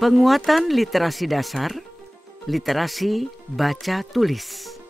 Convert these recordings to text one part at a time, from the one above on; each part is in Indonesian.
Penguatan literasi dasar, literasi baca tulis.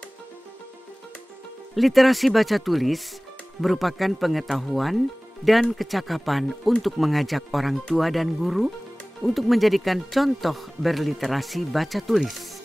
Literasi baca tulis merupakan pengetahuan dan kecakapan untuk mengajak orang tua dan guru untuk menjadikan contoh berliterasi baca tulis.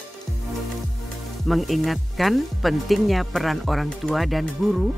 Mengingatkan pentingnya peran orang tua dan guru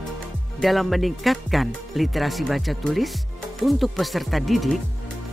dalam meningkatkan literasi baca tulis untuk peserta didik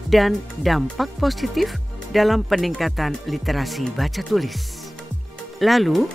dan dampak positif dalam peningkatan literasi baca tulis. Lalu,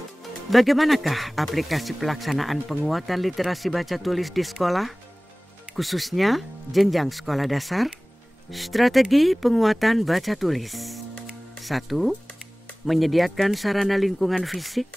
bagaimanakah aplikasi pelaksanaan penguatan literasi baca tulis di sekolah, khususnya jenjang sekolah dasar? Strategi penguatan baca tulis. 1. Menyediakan sarana lingkungan fisik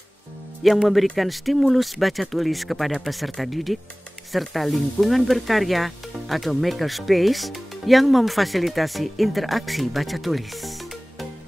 yang memberikan stimulus baca tulis kepada peserta didik serta lingkungan berkarya atau makerspace yang memfasilitasi interaksi baca tulis.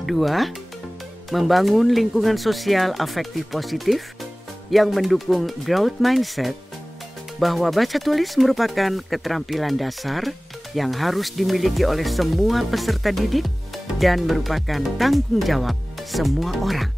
Dua, membangun lingkungan sosial afektif positif yang mendukung growth mindset bahwa baca tulis merupakan keterampilan dasar yang harus dimiliki oleh semua peserta didik dan merupakan tanggung jawab semua orang.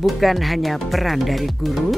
Bukan hanya peran dari guru,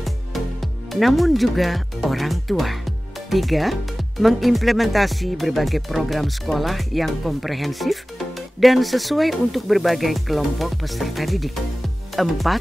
namun juga orang tua. Tiga, mengimplementasi berbagai program sekolah yang komprehensif dan sesuai untuk berbagai kelompok peserta didik. Empat,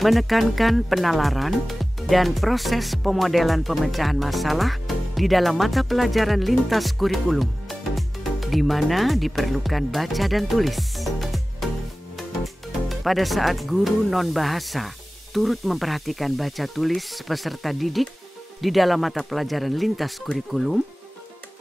menekankan penalaran dan proses pemodelan pemecahan masalah di dalam mata pelajaran lintas kurikulum, di mana diperlukan baca dan tulis. Pada saat guru non-bahasa turut memperhatikan baca tulis peserta didik di dalam mata pelajaran lintas kurikulum,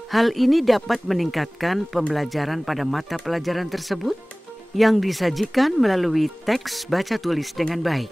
Hal ini dapat meningkatkan pembelajaran pada mata pelajaran tersebut yang disajikan melalui teks baca tulis dengan baik.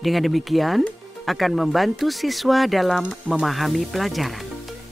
Dengan demikian, akan membantu siswa dalam memahami pelajaran.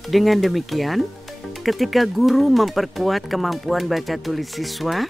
Dengan demikian, ketika guru memperkuat kemampuan baca tulis siswa,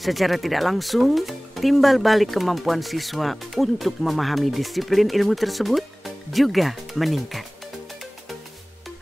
secara tidak langsung timbal balik kemampuan siswa untuk memahami disiplin ilmu tersebut juga meningkat.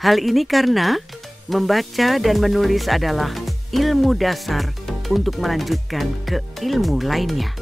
Hal ini karena membaca dan menulis adalah ilmu dasar untuk melanjutkan ke ilmu lainnya.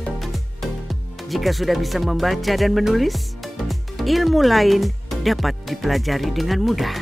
Jika sudah bisa membaca dan menulis, ilmu lain dapat dipelajari dengan mudah.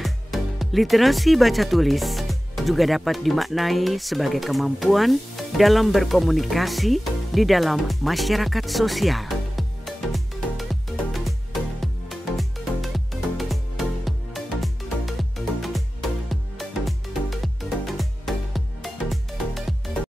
Literasi baca tulis juga dapat dimaknai sebagai kemampuan dalam berkomunikasi di dalam masyarakat sosial.